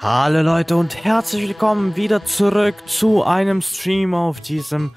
Hallo Leute und herzlich willkommen wieder zurück zu einem Stream auf diesem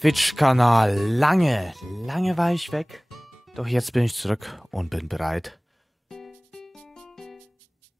Twitch-Kanal. Lange, lange war ich weg, doch jetzt bin ich zurück und bin bereit,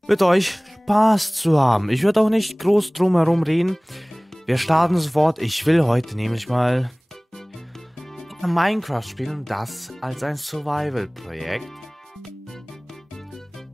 mit euch Spaß zu haben. Ich würde auch nicht groß drum herum reden. Wir starten sofort. Ich will heute nämlich mal Minecraft spielen, das als ein Survival-Projekt.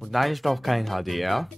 Und nein, ich brauche kein HDR.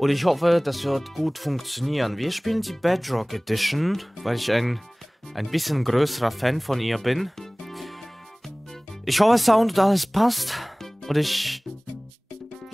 Und ich hoffe, das wird gut funktionieren. Wir spielen die Bedrock Edition, weil ich ein, ein bisschen größerer Fan von ihr bin. Ich hoffe, Sound und alles passt. Und ich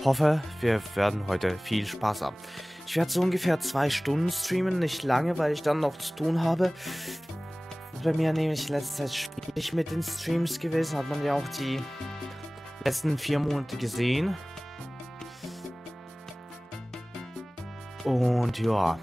hoffe, wir werden heute viel Spaß haben. Ich werde so ungefähr zwei Stunden streamen, nicht lange, weil ich dann noch zu tun habe. Bei mir nämlich in letzter Zeit schwierig mit den Streams gewesen, hat man ja auch die letzten vier Monate gesehen. Und ja.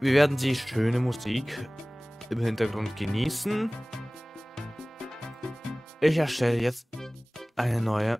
Wir werden die schöne Musik im Hintergrund genießen. Ich erstelle jetzt eine neue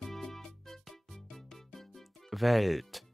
Welt.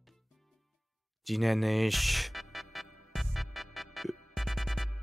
Die nenne ich...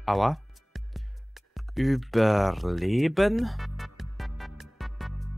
Aua. Überleben.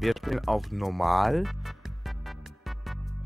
Wir spielen auf normal.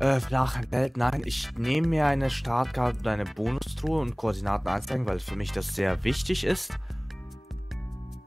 Äh, flache Welt. Nein, ich nehme mir eine Startkarte und eine Bonustruhe und Koordinaten anzeigen, weil für mich das sehr wichtig ist.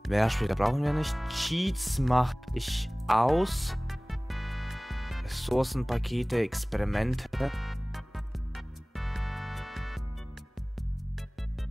Mehr später brauchen wir nicht. Cheats mache ich aus. Ressourcenpakete, Experimente.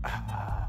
Ah.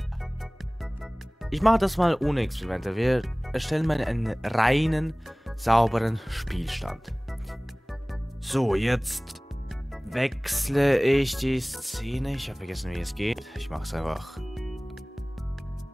Ich mache das mal ohne Experimente. Wir erstellen mal einen reinen, sauberen Spielstand. So, jetzt wechsle ich die Szene. Ich habe vergessen, wie es geht. Ich mache es einfach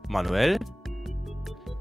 manuell.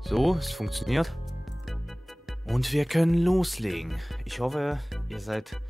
So, es funktioniert. Und wir können loslegen. Ich hoffe, ihr seid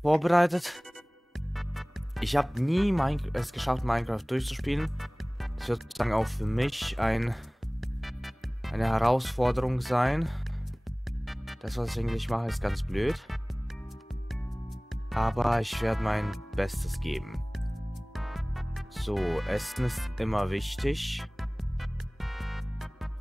vorbereitet. Ich habe nie es geschafft, Minecraft durchzuspielen. Das wird sozusagen auch für mich ein, eine Herausforderung sein. Das, was ich eigentlich mache, ist ganz blöd. Aber ich werde mein Bestes geben. So, Essen ist immer wichtig.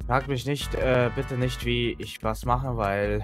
Frag mich nicht, äh, bitte nicht, wie ich was mache, weil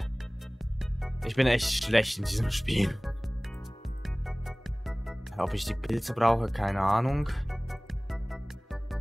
ich bin echt schlecht in diesem Spiel. Ob ich die Pilze brauche, keine Ahnung.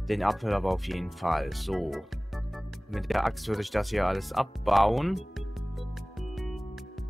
Den Apfel aber auf jeden Fall. So. Mit der Axt würde ich das hier alles abbauen.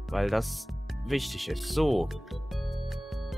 Weil das wichtig ist. So.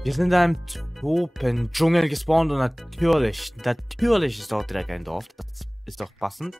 Wir sind in einem Tropen-Dschungel gespawnt und natürlich, natürlich ist dort direkt ein Dorf. Das ist doch passend.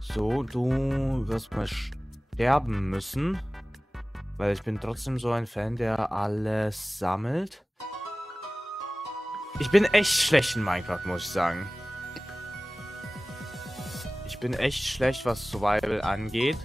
So, du wirst mal sterben müssen. Weil ich bin trotzdem so ein Fan, der alles sammelt. Ich bin echt schlecht in Minecraft, muss ich sagen. Ich bin echt schlecht, was Survival angeht.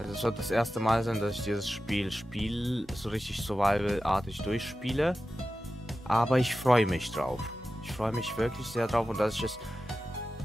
Also es wird das erste Mal sein, dass ich dieses Spiel spiele, so richtig Survival-artig durchspiele. Aber ich freue mich drauf. Ich freue mich wirklich sehr drauf und dass ich es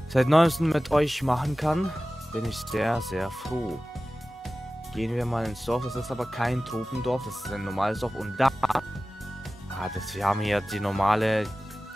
seit neuestem mit euch machen kann, bin ich sehr, sehr froh. Gehen wir mal ins Dorf. Das ist aber kein Tropendorf, das ist ein normales Dorf. Und da... Ah, das, wir haben hier die normale...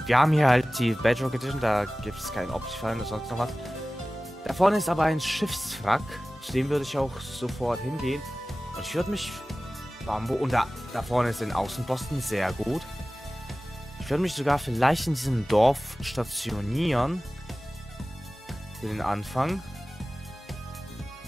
Wir haben hier halt die Bedrock Edition, da gibt es kein Optifallen oder sonst noch was. Da vorne ist aber ein Schiffswrack. Zu dem würde ich auch sofort hingehen. Und ich würde mich... Bambo... Und da, da vorne ist ein Außenposten, sehr gut. Ich würde mich sogar vielleicht in diesem Dorf stationieren. Für den Anfang.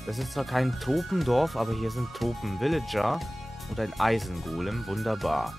Das ist zwar kein Tropendorf, aber hier sind Tropen-Villager und ein Eisengolem. Wunderbar.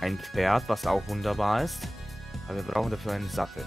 Ein Pferd, was auch wunderbar ist. Aber wir brauchen dafür einen Sattel.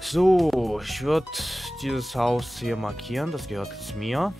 So, ich würde dieses Haus hier markieren. Das gehört jetzt mir.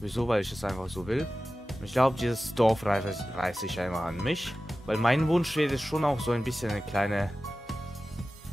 Wieso? Weil ich es einfach so will. Ich glaube, dieses Dorf reiße ich einmal an mich. Weil mein Wunsch wäre es schon auch so ein bisschen eine kleine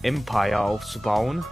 Empire aufzubauen.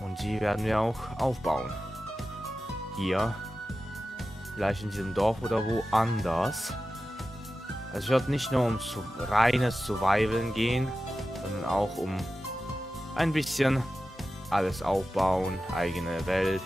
Und die werden wir auch aufbauen. Hier. Vielleicht in diesem Dorf oder woanders. Also es wird nicht nur um reines Survivalen gehen, sondern auch um ein bisschen alles aufbauen. Eigene Welt,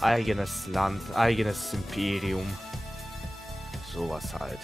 eigenes Land, eigenes Imperium. sowas halt.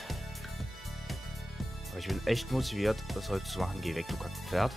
Aber ich bin echt motiviert, das heute zu machen. Geh weg, du Pferd.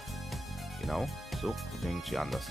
Genau. So, irgendwie anders.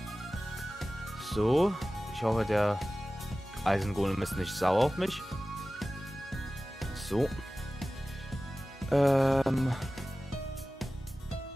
So, ich hoffe, der Eisengolem ist nicht sauer auf mich. So. Ähm.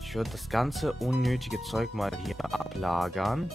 Ich würde das ganze unnötige Zeug mal hier ablagern.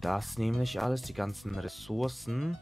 Das nämlich alles, die ganzen Ressourcen.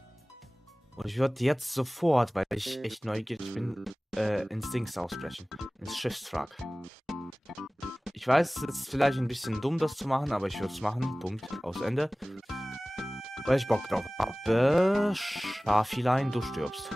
Und ich würde jetzt sofort, weil ich echt neugierig bin, äh, ins Dings ausbrechen. Ins Schiffswrack. Ich weiß, es ist vielleicht ein bisschen dumm, das zu machen, aber ich würde es machen. Punkt. Aus Ende. Weil ich Bock drauf habe. Schafilein, du stirbst.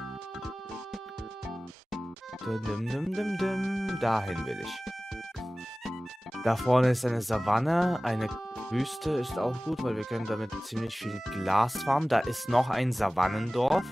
Dahin will ich. Da vorne ist eine Savanne, eine Wüste ist auch gut, weil wir können damit ziemlich viel Glas farmen. Da ist noch ein Savannendorf.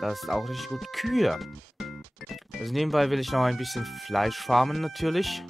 Das ist auch richtig gut. Kühe. Also nebenbei will ich noch ein bisschen Fleisch farmen natürlich.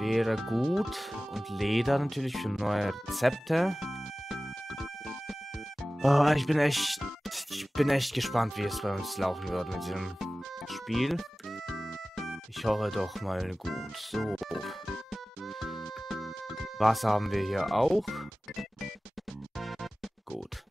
Wäre gut. Und Leder natürlich für neue Rezepte. Oh, ich bin echt... Ich bin echt gespannt, wie es bei uns laufen wird mit diesem Spiel. Ich hoffe doch mal gut. So. Was haben wir hier auch? Gut.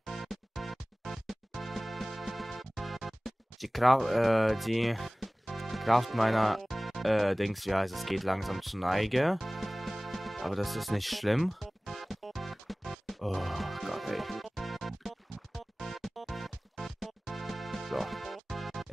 Die Kraft, äh, die Kraft meiner, äh, Dings, wie heißt es, geht langsam zu Neige. Aber das ist nicht schlimm. Oh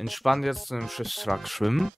Entspannt jetzt im Schiffswrack schwimmen.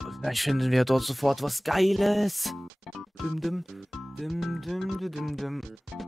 Vielleicht finden wir dort sofort was Geiles. Dim dim. Dim dim dim dim dim.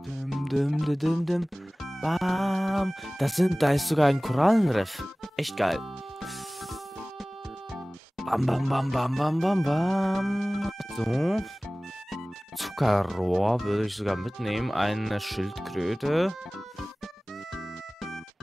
Dim dim dim dim Bam. Das sind, da ist sogar ein Korallenriff. Echt geil. Bam bam bam bam bam bam bam. So. Zuckerrohr würde ich sogar mitnehmen. Eine Schildkröte.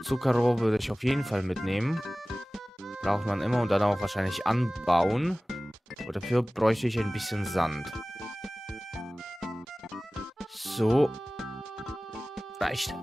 Zuckerrohr würde ich auf jeden Fall mitnehmen. Braucht man immer und dann auch wahrscheinlich anbauen. Und dafür bräuchte ich ein bisschen Sand. So. Reicht.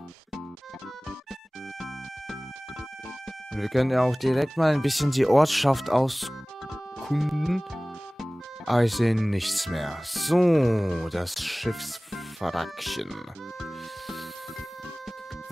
Und wir können ja auch direkt mal ein bisschen die Ortschaft auskunden. Aber ich sehe nichts mehr. So, das Schiffswrackchen.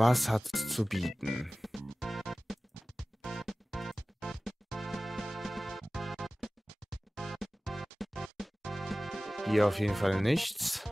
Was hat es zu bieten? Hier auf jeden Fall nichts.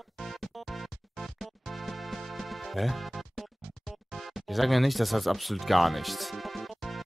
Hä? Ich sage mir nicht, das hat absolut gar nichts.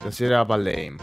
Das wäre aber lame.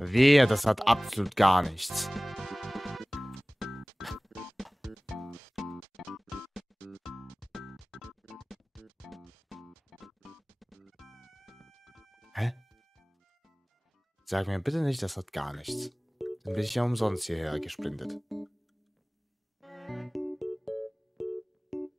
Wehe, das hat absolut gar nichts. Sag mir bitte nicht, das hat gar nichts. Dann bin ich ja umsonst hierher gesprintet.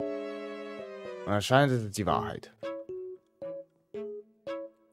Und anscheinend ist es die Wahrheit.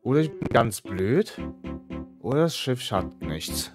Oder ich bin ganz blöd. Oder das Schiff hat nichts.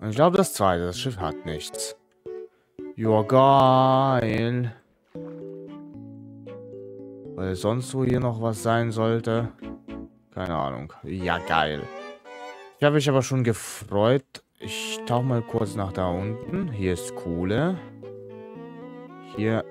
Und ich glaube das zweite, das Schiff hat nichts. Joa, geil. Weil sonst wo hier noch was sein sollte. Keine Ahnung. Ja, geil. Ich habe mich aber schon gefreut. Ich tauche mal kurz nach da unten. Hier ist Kohle. Hier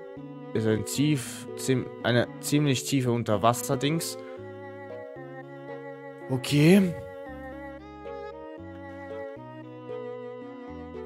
ist ein tief, eine ziemlich tiefe Unterwasserdings. Okay.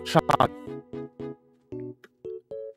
Schade.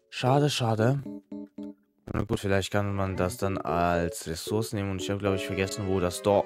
Schade, schade. Gut, vielleicht kann man das dann als Ressource nehmen. Und ich habe, glaube ich, vergessen, wo das Dorf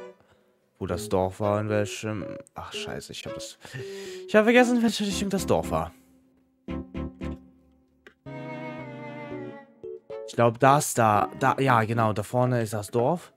wo das Dorf war, in welchem... Ach, scheiße, ich habe das... Ich habe vergessen, in welche Richtung das Dorf war. Ich glaube, das da... da ja, genau, da vorne ist das Dorf.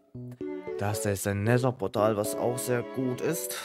Das da ist ein Nether-Portal, was auch sehr gut ist.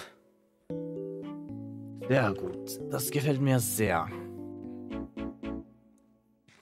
Sehr gut. Das gefällt mir sehr.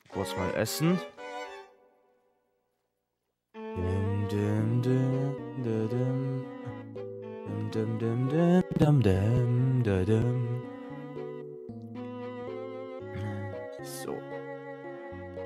Kurz mal essen.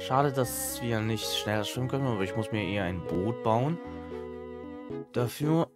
Schade, dass wir nicht schneller schwimmen können, aber ich muss mir eher ein Boot bauen. Dafür.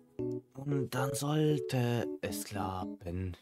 Und dann sollte es klappen.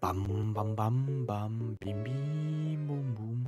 Bam, bam, bam, bam, bim, bim, bum, bum.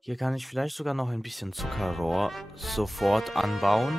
Hier kann ich vielleicht sogar noch ein bisschen Zuckerrohr sofort anbauen.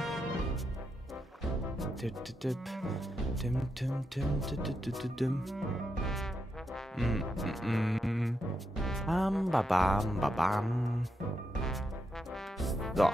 Bam, ba, bam, ba, bam. So.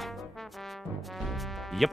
Jupp.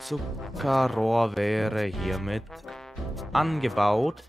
Zuckerrohr wäre hiermit angebaut.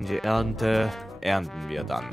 Die Ernte ernten wir dann.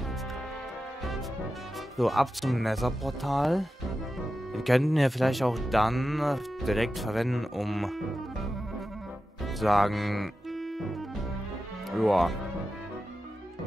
So, ab zum Nether-Portal. Den könnten wir vielleicht auch dann direkt verwenden, um sagen, ja,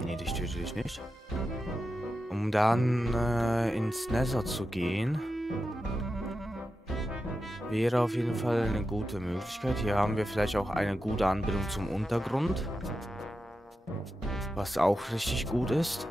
nee, dich töte ich nicht. Um dann äh, ins Nether zu gehen, wäre auf jeden Fall eine gute Möglichkeit. Hier haben wir vielleicht auch eine gute Anbindung zum Untergrund, was auch richtig gut ist.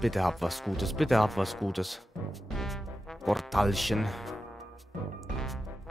Bitte hab was Gutes, bitte hab was Gutes. Portalchen.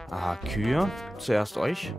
Aha, Kühe. Zuerst euch.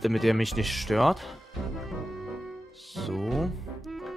Damit ihr mich nicht stört. So.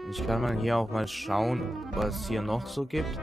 Ich kann mal hier auch mal schauen, was es hier noch so gibt.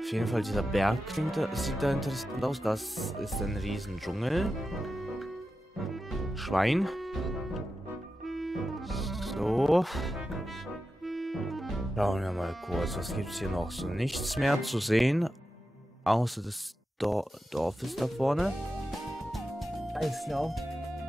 Auf jeden Fall, dieser Berg klingt, sieht da interessant aus. Das ist ein riesen Dschungel. Schwein. So. Schauen wir mal kurz, was gibt es hier noch? So nichts mehr zu sehen, außer das Dor Dorf ist da vorne.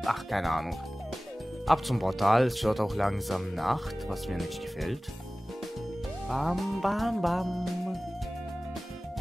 Ach, keine Ahnung. Ab zum Portal. Es wird auch langsam Nacht, was mir nicht gefällt. Bam, bam, bam.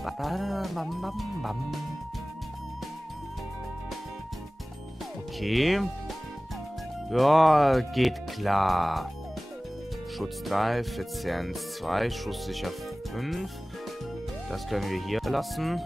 Bam, bam, bam, bam. Okay. Ja, geht klar. Schutz 3, Effizienz 2, Schusssicher 5. Das können wir hier lassen.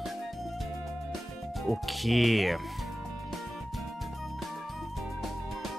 Okay.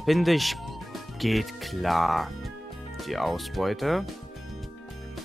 Finde ich, geht klar. Die Ausbeute.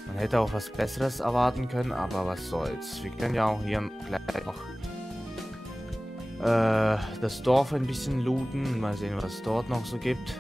Man hätte auch was Besseres erwarten können, aber was soll's. Wir können ja auch hier gleich noch äh, das Dorf ein bisschen looten. Mal sehen, was es dort noch so gibt.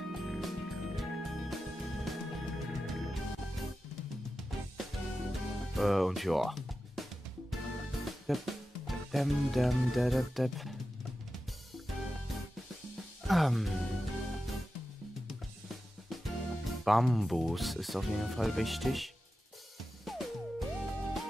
Äh, und ja. Dem, dem, dem, dem, ähm. Bambus ist auf jeden Fall wichtig.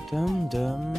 Dum, dum.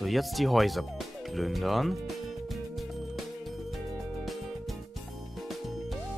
So, jetzt die Häuser plündern.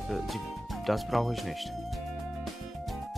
Die, das brauche ich nicht.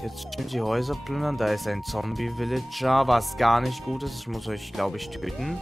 Jetzt schön die Häuser plündern. Da ist ein Zombie-Villager, was gar nicht gut ist. Ich muss euch, glaube ich, töten.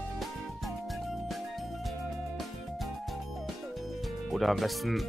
Oder am besten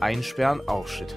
einsperren. Oh, shit.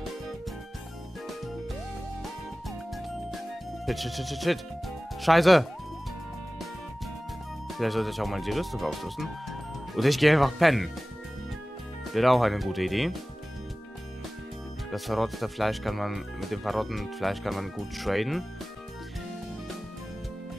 Shit, shit, shit, shit, shit. Scheiße. Vielleicht sollte ich auch mal die Rüstung ausrüsten. Oder ich gehe einfach pennen. Wäre auch eine gute Idee. Das verrottete Fleisch kann man, mit dem verrotteten Fleisch kann man gut traden.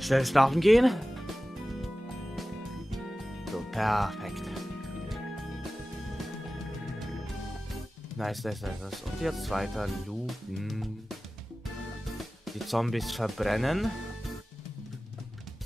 Schnell schlafen gehen. So, perfekt. Nice, nice, nice. Und jetzt weiter looten. Die Zombies verbrennen.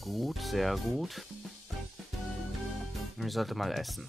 Gut, sehr gut. Ich sollte mal essen.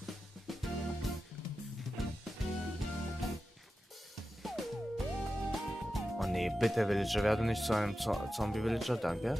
nee, bitte Villager, werde nicht zu einem Zo Zombie-Villager, danke.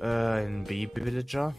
Äh, ein Baby-Villager.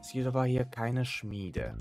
Es gibt aber hier keine Schmiede.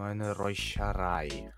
Nur eine Räucherei.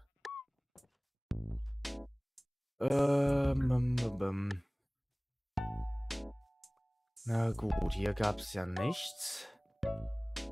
Ähm, ähm, Na gut, hier gab es ja nichts.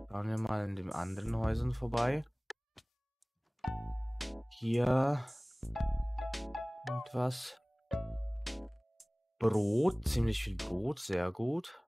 Schauen wir mal in den anderen Häusern vorbei. Hier und was. Brot, ziemlich viel Brot, sehr gut.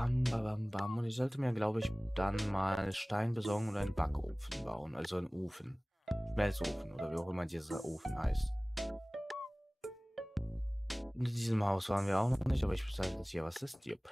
Bam, bam, bam. Und ich sollte mir, glaube ich, dann mal Stein besorgen und einen Backofen bauen. Also einen Ofen. Schmelzofen oder wie auch immer dieser Ofen heißt. In diesem Haus waren wir auch noch nicht, aber ich bezeichne jetzt hier, was ist? Jupp.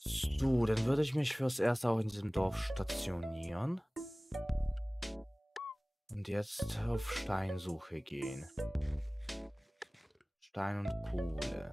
So, dann würde ich mich fürs Erste auch in diesem Dorf stationieren. Und jetzt auf Steinsuche gehen. Stein und Kohle.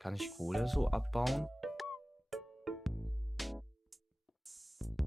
Kann ich Kohle so abbauen?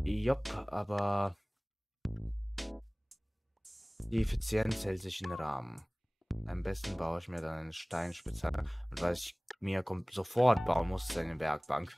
Jopp, aber die Effizienz hält sich in Rahmen. Am besten baue ich mir dann eine Steinspitzhacke. Und was ich mir sofort bauen muss, ist eine Werkbank.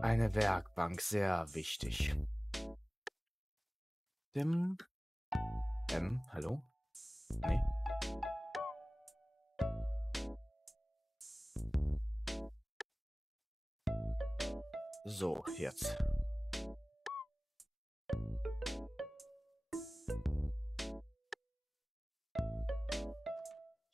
Eine Werkbank, sehr wichtig. Dim. M, hallo? Nee. So, jetzt.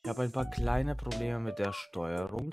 Ich habe ein paar kleine Probleme mit der Steuerung.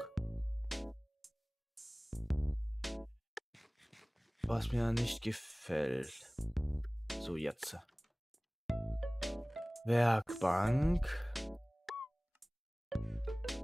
Was mir nicht gefällt. So, jetzt. Werkbank.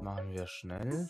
Machen wir schnell.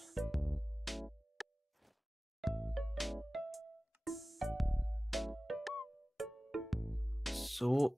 So,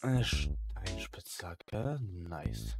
eine Steinspitzhacke. Nice.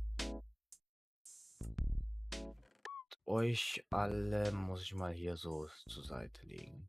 euch alle muss ich mal hier so zur Seite legen.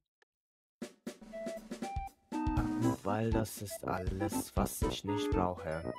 Weil das ist alles, was ich nicht brauche.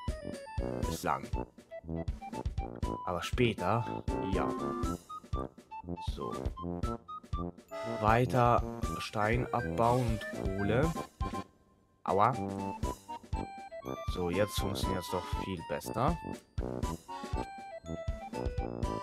Bislang. Aber später, ja. So. Weiter Stein abbauen und Kohle. Aua. So, jetzt funktioniert es doch viel besser.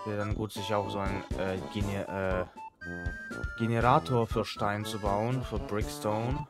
Wäre dann gut, sich auch so ein äh, Gene äh, Generator für Stein zu bauen, für Brickstone.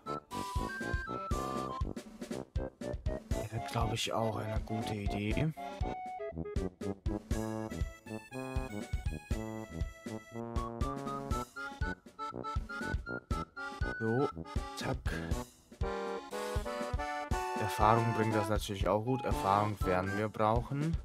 Wäre, glaube ich, auch eine gute Idee. Erfahrung bringt das natürlich auch gut. Erfahrung werden wir brauchen.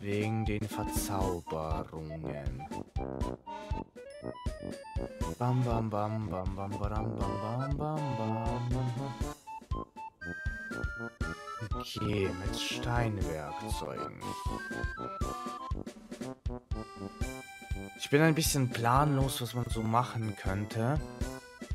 Wegen den Verzauberungen. Bam bam bam bam bam bam bam bam bam bam. Okay, mit Steinwerkzeugen. Ich bin ein bisschen planlos, was man so machen könnte.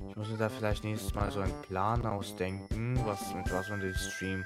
Ich muss mir da vielleicht nächstes Mal so einen Plan ausdenken, was mit was man den Stream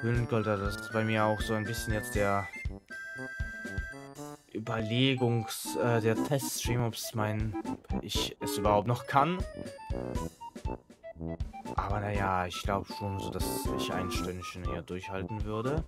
könnte. Das ist bei mir auch so ein bisschen jetzt der Überlegungs, äh, der Teststream, ob es mein, ich es überhaupt noch kann. Aber naja, ich glaube schon so, dass ich ein Stündchen hier durchhalten würde.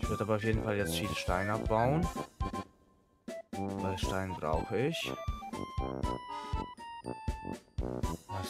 Ich würde aber auf jeden Fall jetzt viel Stein abbauen. Weil Stein brauche ich.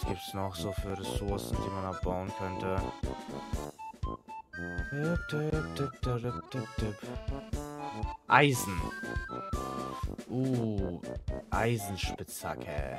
Gibt es noch so für Ressourcen, die man abbauen könnte? Eisen. Uh, Eisenspitzhacke.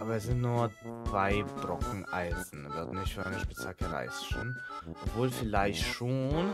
Aber es sind nur zwei Brocken Eisen. Wird nicht für eine Spitzhacke reichen. Obwohl vielleicht schon.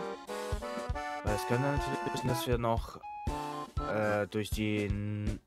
Weil es könnte natürlich sein, dass wir noch äh, durch die N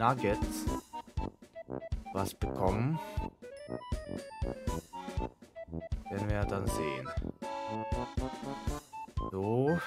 Nuggets was bekommen. Werden wir dann sehen. So.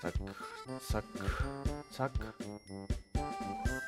Zack, zack, zack.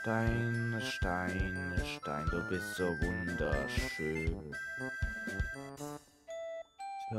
Stein, Stein, Stein, du bist so wunderschön.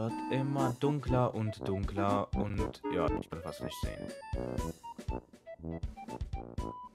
Wird immer dunkler und dunkler und ja, ich kann fast nicht sehen.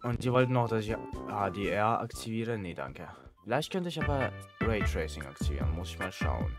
Und die wollten noch, dass ich HDR aktiviere? Nee, danke. Vielleicht könnte ich aber Raytracing aktivieren, muss ich mal schauen.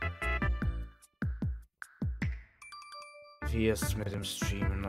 Wie es mit dem Streamen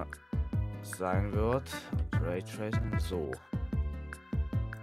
sein wird. Raytracing, so.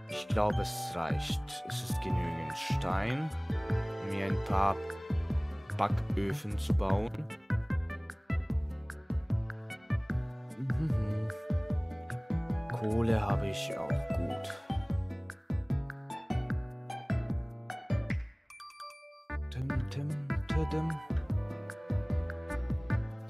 Ich glaube, es reicht. Es ist genügend Stein, mir ein paar Backöfen zu bauen. Kohle habe ich auch gut.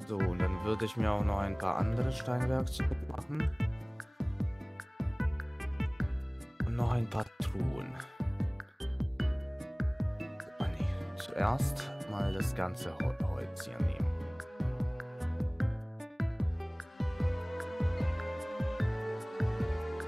So, und dann würde ich mir auch noch ein paar andere Steinwerkzeuge machen. Und noch ein paar Truhen. Ah, nee. Zuerst mal das ganze Holz hier nehmen.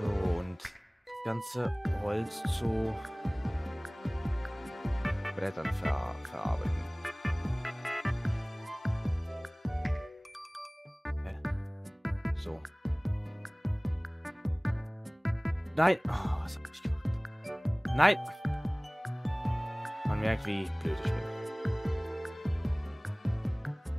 So, und das ganze Holz zu Brettern ver verarbeiten. So. Nein! Oh, was hab ich gemacht? Nein! Man merkt, wie blöd ich bin.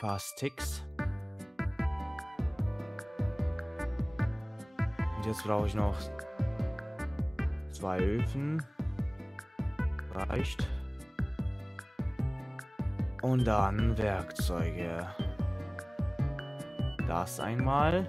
Paar Sticks. Und jetzt brauche ich noch zwei Öfen. Reicht. Und dann Werkzeuge. Das einmal.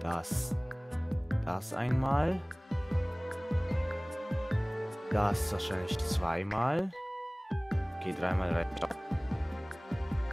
Das. Das einmal. Das wahrscheinlich zweimal. Okay, dreimal reicht.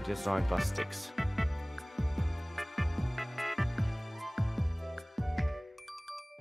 Und jetzt noch ein paar Sticks.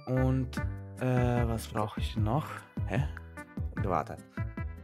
Und äh, was brauche ich noch? Hä? Warte.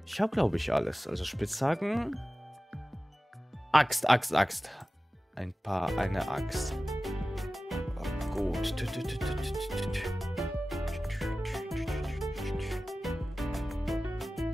Ich habe, glaube ich, alles. Also Spitzhacken. Axt, Axt, Axt. Ein paar, eine Axt. Oh, gut.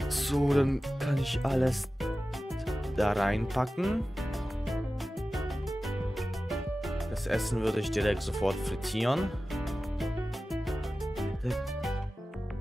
So, dann kann ich alles da reinpacken. Das Essen würde ich direkt sofort frittieren.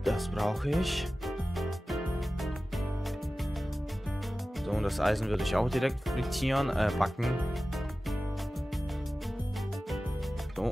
Das brauche ich. So, und das Eisen würde ich auch direkt frittieren, äh, backen. So.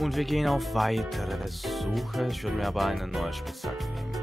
Und wir gehen auf weitere Suche. Ich würde mir aber eine neue Spitzhacke nehmen.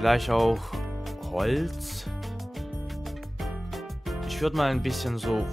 Vielleicht auch Holz. Ich würde mal ein bisschen so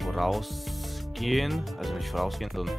vorausgehen. Also nicht vorausgehen, sondern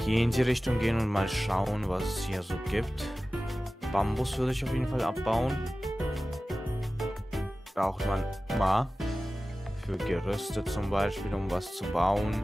hier in die Richtung gehen und mal schauen, was es hier so gibt. Bambus würde ich auf jeden Fall abbauen. Braucht man mal. Für Gerüste zum Beispiel, um was zu bauen.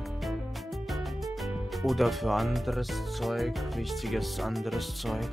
Oder für anderes Zeug, wichtiges anderes Zeug.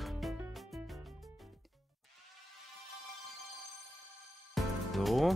So.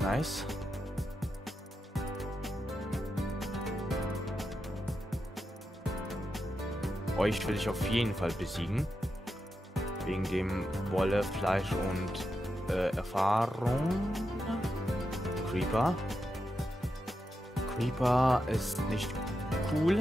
Nice. Euch will ich auf jeden Fall besiegen. Wegen dem Wolle, Fleisch und äh, Erfahrung. Creeper. Creeper ist nicht cool.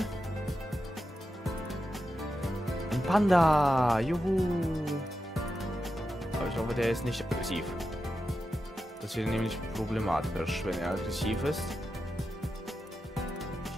Ein Panda! Juhu! Ich hoffe, der ist nicht aggressiv. Das wird nämlich problematisch, wenn er aggressiv ist.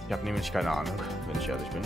Ich habe nämlich keine Ahnung, wenn ich ehrlich bin.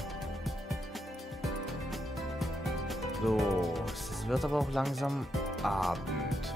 So, es wird aber auch langsam Abend,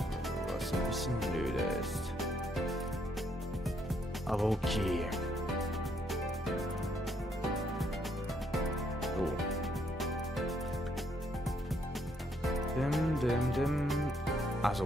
was ein bisschen blöde ist. Aber okay.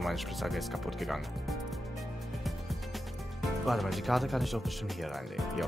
Meine Spitzhacke ist kaputt gegangen. Warte mal, die Karte kann ich doch bestimmt hier reinlegen. Ja.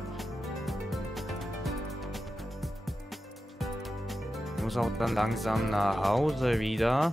Ich muss auch dann langsam nach Hause wieder.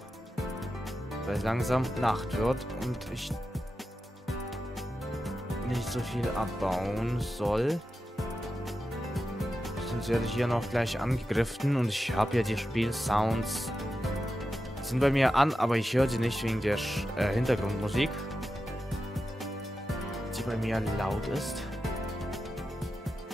Weil langsam Nacht wird und ich nicht so viel abbauen soll. Sonst werde ich hier noch gleich angegriffen und ich habe ja die Spielsounds sind bei mir an, aber ich höre sie nicht wegen der Sch äh, Hintergrundmusik. bei mir laut ist.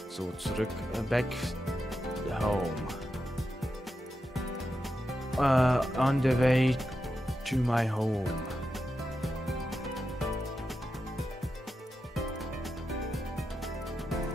So, zurück, äh, back home. Uh, on the way to my home.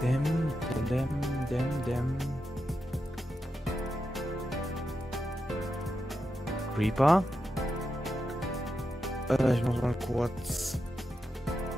Dem, dem, dem, dem, dem. Creeper. Äh, ich muss mal kurz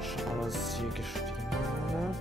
schauen, was hier geschrieben wurde.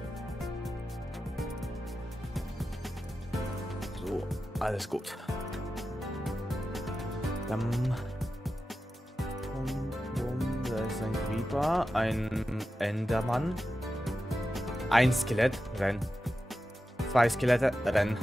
So, alles gut. Dann. Da ist ein Creeper, ein Endermann. Ein Skelett, renn. Zwei Skelette, renn.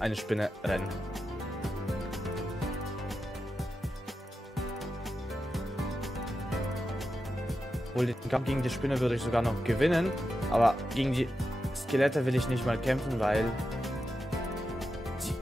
Eine Spinne, renn. Obwohl, den Kampf gegen die Spinne würde ich sogar noch gewinnen. Aber gegen die Skelette will ich nicht mal kämpfen, weil...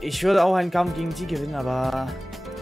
Ich würde auch einen Kampf gegen die gewinnen, aber...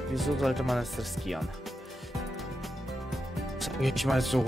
Wieso sollte man es riskieren? Sag ich mal so.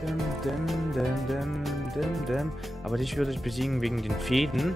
Dim, dim, dim, dim, dim, dim. Aber dich würde ich besiegen wegen den Fäden.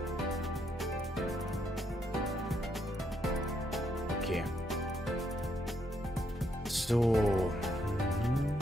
So. Mhm.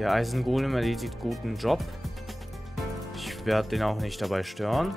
Der Eisengolem erledigt guten Job. Ich werde den auch nicht dabei stören.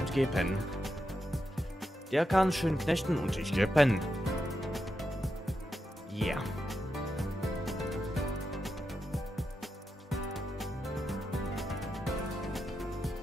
Und geh pennen. Der kann schön knechten und ich geh pennen. Yeah.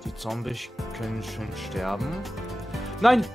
Die Zombies können schön sterben. Nein!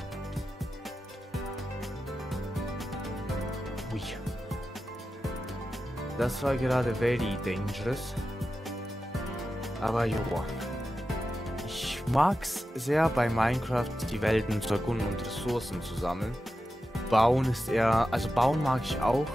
Das war gerade very dangerous. Aber joa. Ich mag's sehr bei Minecraft, die Welten zu erkunden und Ressourcen zu sammeln. Bauen ist eher, also bauen mag ich auch,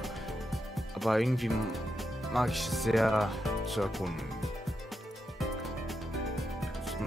aber irgendwie mag ich es sehr zu erkunden.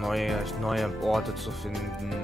Neue, neue Orte zu finden,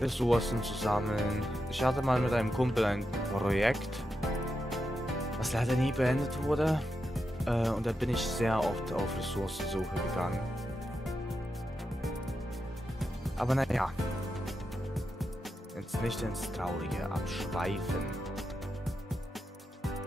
Ressourcen zu sammeln. Ich hatte mal mit einem Kumpel ein Projekt, was leider nie beendet wurde. Äh, und da bin ich sehr oft auf Ressourcensuche gegangen. Aber naja. Jetzt nicht ins Traurige abschweifen.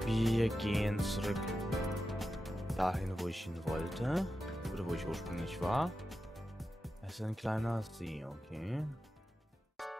Wir gehen zurück dahin, wo ich hin wollte. Oder wo ich ursprünglich war. Es ist ein kleiner See, okay.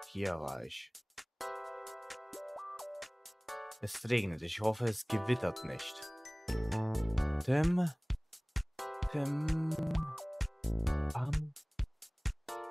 Hier war ich. Es regnet. Ich hoffe, es gewittert nicht. Tim. Tim. Bam.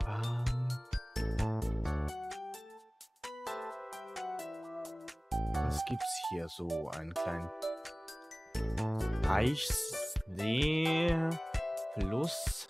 Bam. Was gibt's hier so? Einen kleinen Teich, See, Fluss.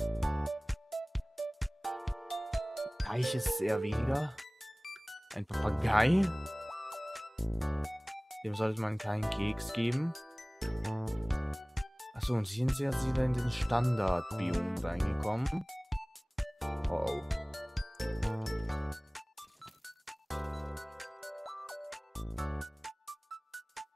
Teich ist eher weniger. Ein Papagei. Dem sollte man keinen Keks geben. Achso, und hier sind sie jetzt wieder in den Standard-Biom reingekommen.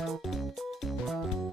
Música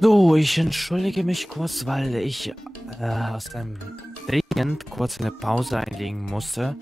So, ich entschuldige mich kurz, weil ich äh, aus einem dringend kurz eine Pause einlegen musste.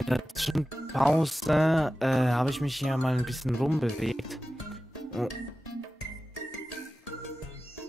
In der Zwischenpause äh, habe ich mich hier mal ein bisschen rumbewegt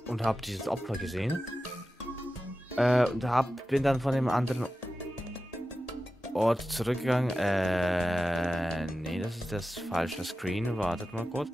und habe dieses Opfer gesehen. Äh, und hab, bin dann von dem anderen Ort zurückgegangen. Äh, nee, das ist das falsche Screen. Wartet mal kurz.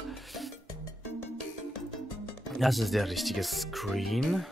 Das ist der richtige Screen.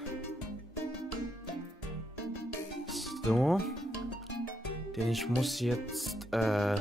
So. Denn ich muss jetzt, äh...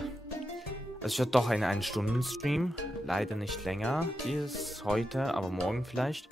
Es wird doch ein 1-Stunden-Stream. Leider nicht länger. Dieses heute, aber morgen vielleicht.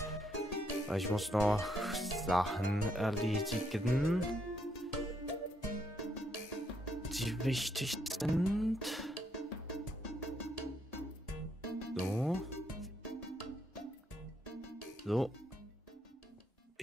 Weil ich muss noch Sachen erledigen. Die wichtig sind.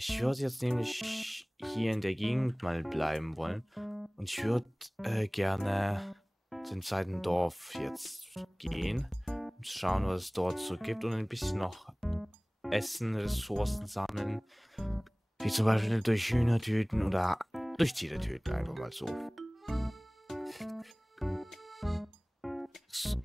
Ich würde jetzt nämlich hier in der Gegend mal bleiben wollen. Und ich würde äh, gerne zum zweiten Dorf jetzt gehen. Und schauen, was es dort so gibt. Und ein bisschen noch Essen, Ressourcen sammeln. Wie zum Beispiel durch Hühner töten oder durch Tiere töten. Einfach mal so.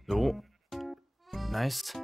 So. Nice.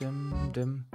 Dim, dim.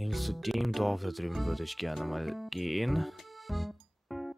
Nämlich zu dem Dorf da drüben würde ich gerne mal gehen.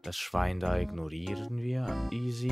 Das Schwein da ignorieren wir. Easy.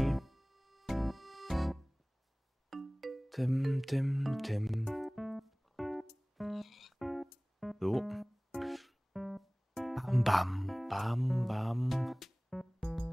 Tim, tim, tim. So. Bam, bam, bam, bam.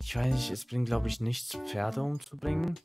Ich weiß nicht, es bringt, glaube ich, nichts, Pferde umzubringen.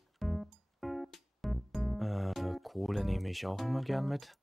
Äh, Kohle nehme ich auch immer gern mit.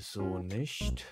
So nicht.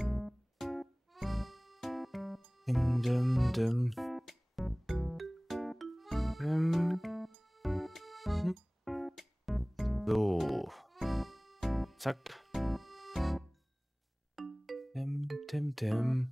Dim, dim, dim. Dim. Hm. So. Zack. Tim, tim, tim.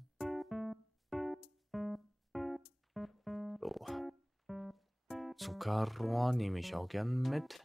So. Zuckerrohr nehme ich auch gern mit.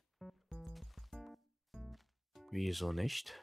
Wieso nicht?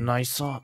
Nicer.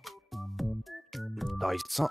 Nicer.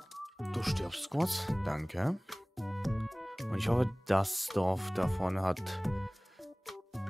Du stirbst kurz. Danke. Und ich hoffe, das Dorf davon hat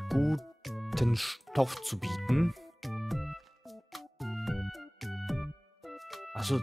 guten Stoff zu bieten. Achso,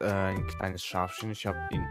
äh, ein kleines Schafchen. Ich habe ihn.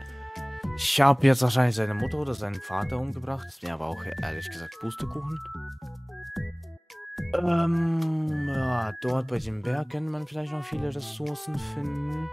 Ich habe jetzt wahrscheinlich seine Mutter oder seinen Vater umgebracht. Das wäre aber auch ehrlich gesagt Pustekuchen. Ähm, dort bei dem Berg kann man vielleicht noch viele Ressourcen finden.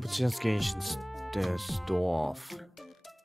Beziehungsweise gehe ich ins das Dorf.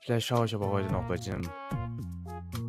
Vielleicht schaue ich aber heute noch bei dem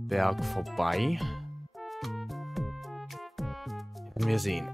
Berg vorbei. Wir sehen.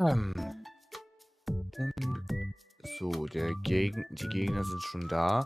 Ähm. So, der Geg die Gegner sind schon da.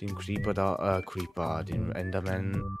Den Creeper da, äh, Creeper, den Enderman,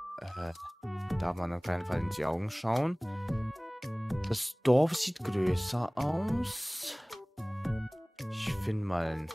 darf man auf keinen Fall in die Augen schauen. Das Dorf sieht größer aus. Ich finde mal einen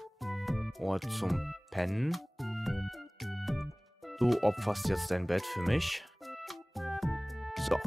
Ort zum Pennen. Du opferst jetzt dein Bett für mich. So.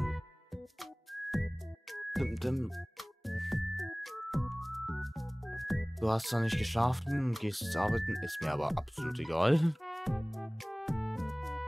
Du hast zwar nicht geschlafen und gehst jetzt arbeiten, ist mir aber absolut egal.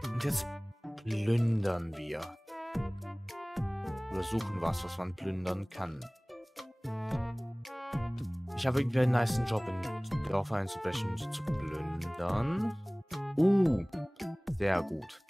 Und jetzt plündern wir. Oder suchen was, was man plündern kann. Ich habe irgendwie einen nice Job in Dörfer einzubrechen und zu plündern. Uh, sehr gut.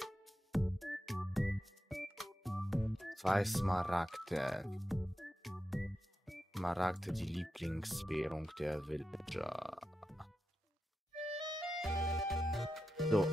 Zwei Smaragde. Smaragde, die Lieblingswährung der Villager. So,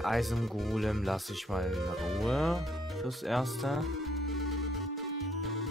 Den Eisengolem lasse ich mal in Ruhe. Fürs Erste.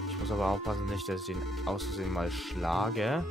Ich muss aber aufpassen, nicht, dass ich ihn auszusehen mal schlage.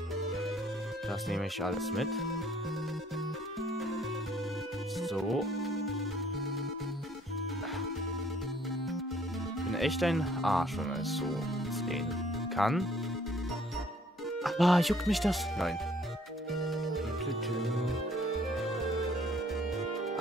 Das nehme ich alles mit. So. Ich bin echt ein Arsch, wenn man es so sehen kann. Ah, juckt mich das? Nein.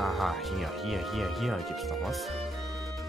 Aha, hier, hier, hier, hier gibt es noch was.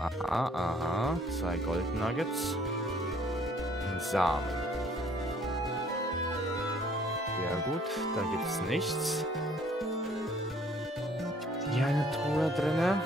Aha, aha. Zwei Gold Nuggets. Ein Samen. Sehr gut, da gibt es nichts. Hier eine Truhe drinne.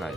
Nein.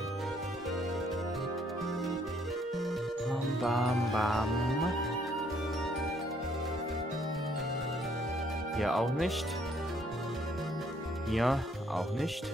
Bam, bam, bam. Hier auch nicht. Hier auch nicht.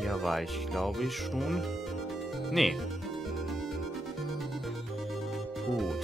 Hier war ich, glaube ich, schon. Nee. Gut.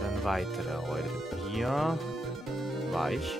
Dann weitere heute. Hier war ich.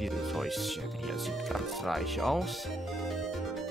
Dieses Häuschen hier sieht ganz reich aus.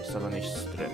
Ist aber nichts drin.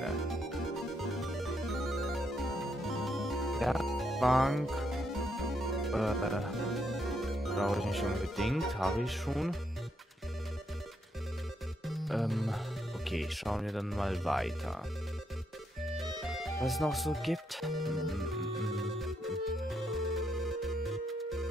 Der Bank äh, brauche ich nicht unbedingt. Habe ich schon. Ähm, okay, schauen wir dann mal weiter. Was es noch so gibt.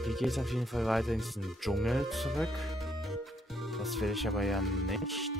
Hier geht es auf jeden Fall weiter in diesen Dschungel zurück. Das will ich aber ja nicht.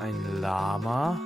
Ein Lama.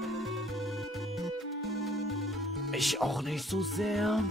Ich auch nicht so sehr.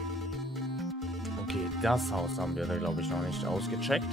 Okay, das Haus haben wir glaube ich, noch nicht ausgecheckt.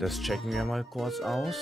Das checken wir mal kurz aus.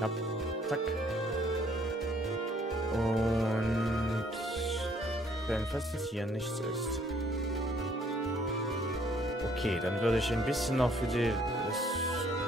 Ja, zack. Und stellen fest, dass hier nichts ist. Okay, dann würde ich ein bisschen noch für die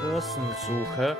Ressourcensuche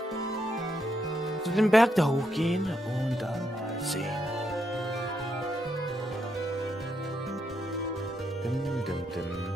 zu dem Berg da hochgehen und dann mal sehen. Dim, dim, dim.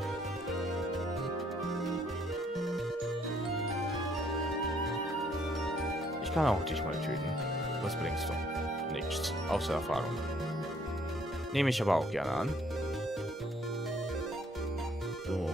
Ich kann auch dich mal töten. Was bringst du? Nichts. Außer Erfahrung. Nehme ich aber auch gerne an. So.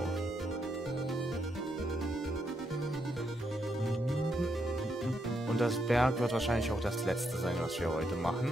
Und das Berg wird wahrscheinlich auch das letzte sein, was wir heute machen.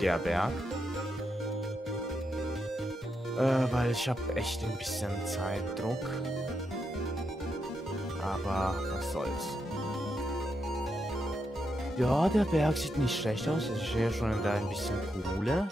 Der Berg. Äh, weil ich habe echt ein bisschen Zeitdruck. Aber was soll's. Ja, der Berg sieht nicht schlecht aus. Ich sehe schon da ein bisschen Kohle.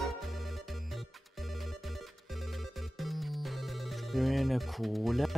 Schöne Kohle.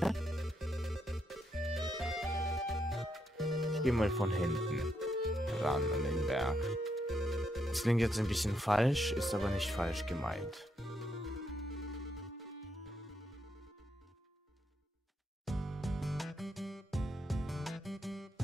Ich gehe mal von hinten ran an den Berg. Das klingt jetzt ein bisschen falsch, ist aber nicht falsch gemeint.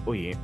Oh je.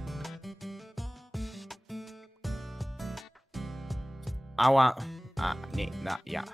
Aua. Ah, nee, na, ja.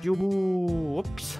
Juhu, ups.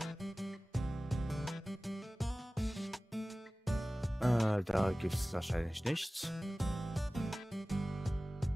Äh, da gibt's wahrscheinlich nichts.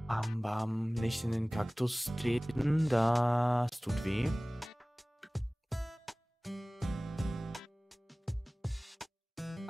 Bam, bam, nicht in den Kaktus treten, das tut weh.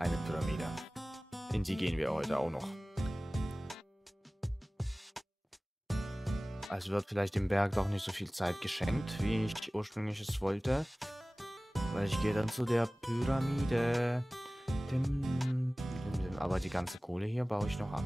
Eine Pyramide. In die gehen wir heute auch noch. Also wird vielleicht dem Berg doch nicht so viel Zeit geschenkt, wie ich ursprünglich es wollte. Weil ich gehe dann zu der Pyramide. Dim, dim, dim. Aber die ganze Kohle hier baue ich noch ab.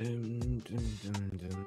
Dim, dim, dim, dim.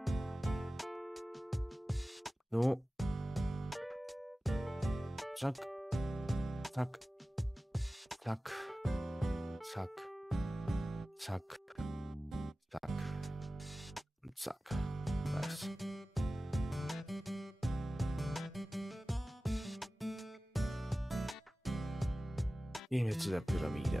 Zu der Pyramide.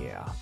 Yeah.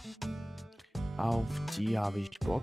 Auf die habe ich Bock.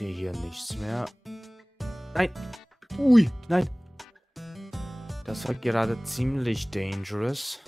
Der hier nichts mehr. Nein. Ui, nein. Das war gerade ziemlich dangerous.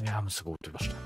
Wir haben es gut überstanden.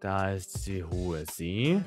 Da ist die hohe See.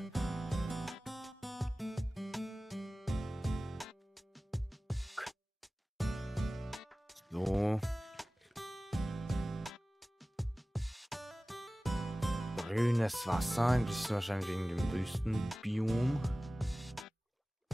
Wasser, ein bisschen wahrscheinlich wegen dem Wüstenbiom.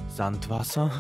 Sandwasser.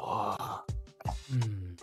Oh. Hm.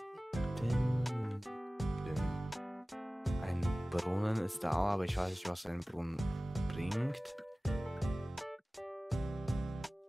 Ein Brunnen ist da, aber ich weiß nicht, was ein Brunnen bringt.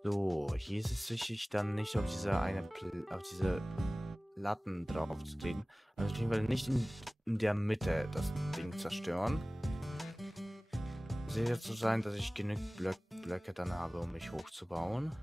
So, hier ist es wichtig, dann nicht auf diese eine auf diese Latten drauf zu treten. Also auf jeden Fall nicht in, in der Mitte das Ding zerstören. Sicher zu sein, dass ich genug Blöcke Blöcke dann habe, um mich hochzubauen.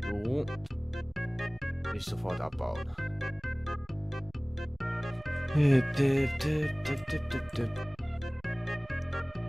So. Nicht sofort abbauen.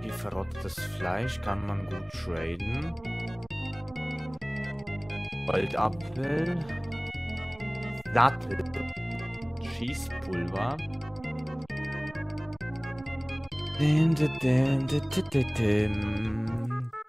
Wie verrottetes Fleisch kann man gut traden. Goldapfel. Sattel. Schießpulver.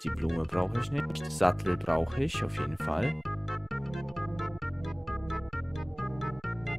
Die Blume brauche ich nicht. Sattel brauche ich auf jeden Fall.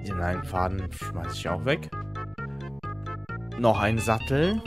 Den einen Faden schmeiße ich auch weg. Noch ein Sattel.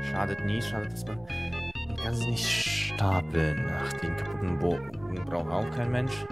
Schadet nie, schadet, dass man... Man kann sie nicht stapeln. Ach, den kaputten Bogen braucht auch kein Mensch.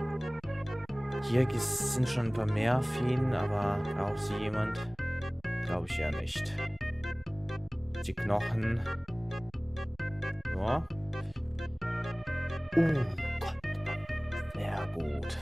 Hier sind schon ein paar mehr Feen, aber braucht sie jemand? Glaube ich ja nicht. Die Knochen. Ja. Oh Gott. Sehr gut.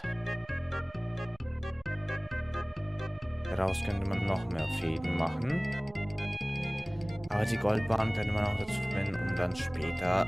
Daraus könnte man noch mehr Fäden machen. Aber die Goldbahn könnte man auch dazu verwenden, um dann später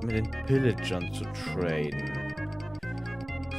mit den Pillagern zu traden.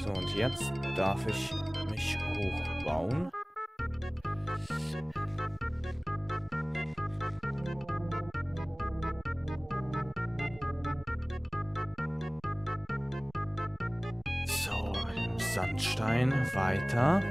So, und jetzt darf ich mich hochbauen. Weiter.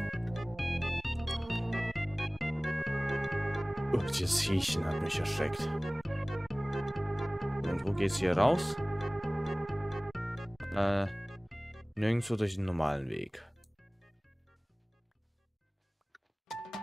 Oh, dieses Viechchen hat mich erschreckt. Und wo geht's hier raus? Äh, nirgendwo durch den normalen Weg.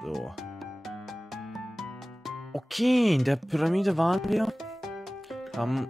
So. Okay, in der Pyramide waren wir. Haben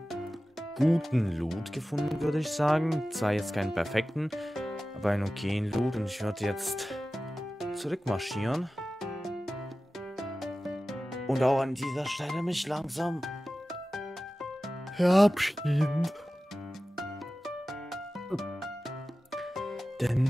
guten Loot gefunden, würde ich sagen. Zwar jetzt keinen perfekten, einen okayen Loot. Und ich würde jetzt zurückmarschieren. Und auch an dieser Stelle mich langsam verabschieden. Denn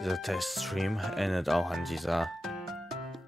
dieser Teststream endet auch an dieser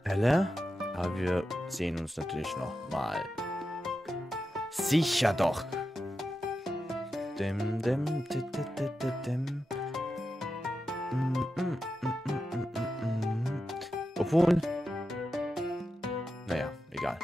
Stelle. Aber wir sehen uns natürlich noch mal. Sicher doch. Dim, dim, dim, dim, dim, dim. Obwohl. Naja, egal.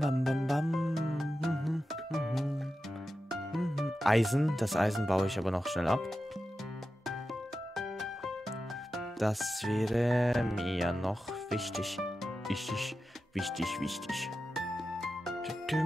Bam, bam, bam. Mhm, mhm, mhm. Eisen. Das Eisen baue ich aber noch schnell ab. Das wäre mir noch wichtig. Wichtig, wichtig, wichtig. Hä?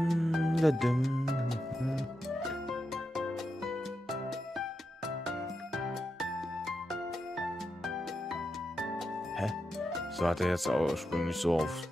So hat er jetzt ursprünglich so auf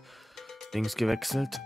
Dings gewechselt.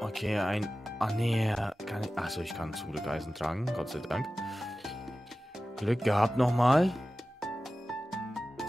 Okay, ein... Ah, nee, kann ich... Achso, ich kann zum Glück Eisen tragen, Gott sei Dank. Glück gehabt nochmal.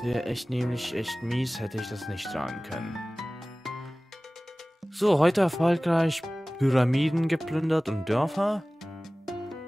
Der echt nämlich echt mies, hätte ich das nicht tragen können. So, heute erfolgreich Pyramiden geplündert und Dörfer.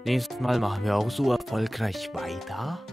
Nächstes Mal machen wir auch so erfolgreich weiter.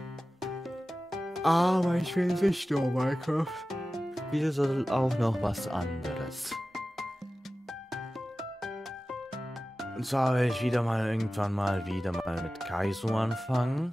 Aber ich will nicht nur Minecraft. Wir soll auch noch was anderes. Und zwar werde ich wieder mal irgendwann mal wieder mal mit Kaizo anfangen.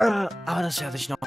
Äh, aber das werde ich noch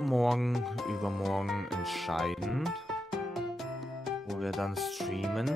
morgen, übermorgen entscheiden, wo wir dann streamen,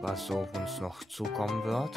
was auf uns noch zukommen wird.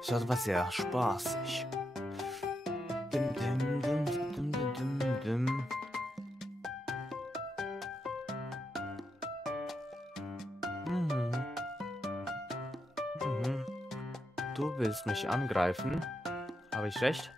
Es wird aber sehr spaßig. Mich angreifen? Habe ich recht?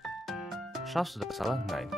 Schaffst du das aber? Nein.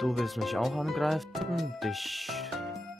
Du willst mich auch angreifen? Dich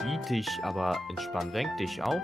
biete ich aber entspannt weg. Dich auch.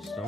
So.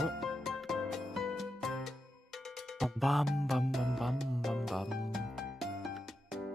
Bam, bam, bam, bam, bam, bam.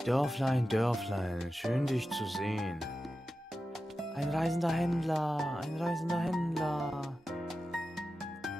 Dörflein, Dörflein, schön dich zu sehen. Ein reisender Händler, ein reisender Händler.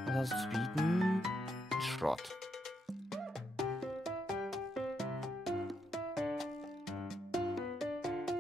Was hast du zu bieten? Schrott.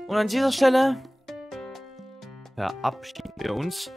Und an dieser Stelle verabschieden wir uns.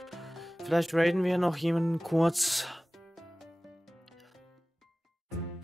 Vielleicht raiden wir noch jemanden kurz.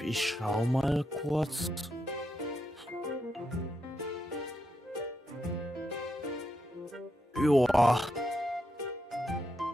Ich schau mal kurz. Joa.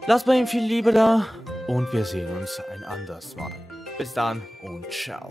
Lasst bei ihm viel Liebe da. Und wir sehen uns ein anderes Mal. Bis dann und ciao.